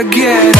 again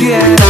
Yeah.